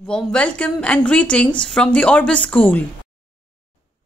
Warm welcome and greetings from the Orbis School.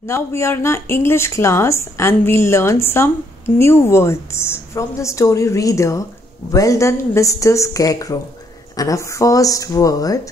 Now we are in our English class and we learn some new words. From the story reader, well done Mr. Scarecrow. And our first word,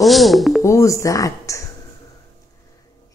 oh, who's that?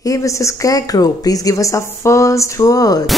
Hey Mr. Scarecrow, please give us our first word.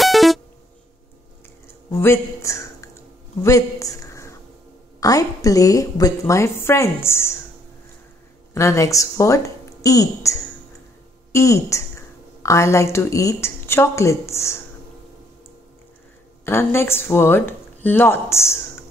With, with. I play with my friends. And our next word, eat. Eat. I like to eat chocolates. And our next word, lots.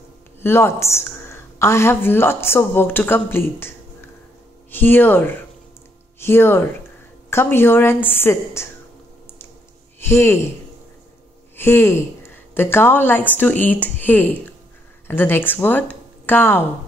Lots. I have lots of work to complete. Here. Here. Come here and sit. Hay. Hay. The cow likes to eat hay. And the next word, cow.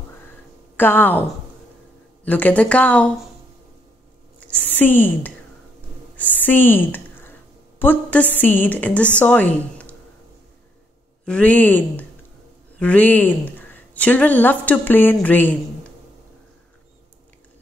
Cow. Look at the cow. Seed. Seed. Put the seed in the soil. Rain. Rain. Children love to play in rain.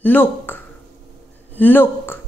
Look. Look.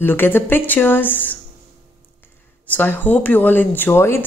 Look at the pictures. So I hope you all enjoyed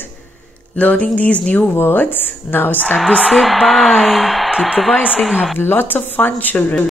learning these new words. Now it's time to say bye. Keep revising. Have lots of fun, children.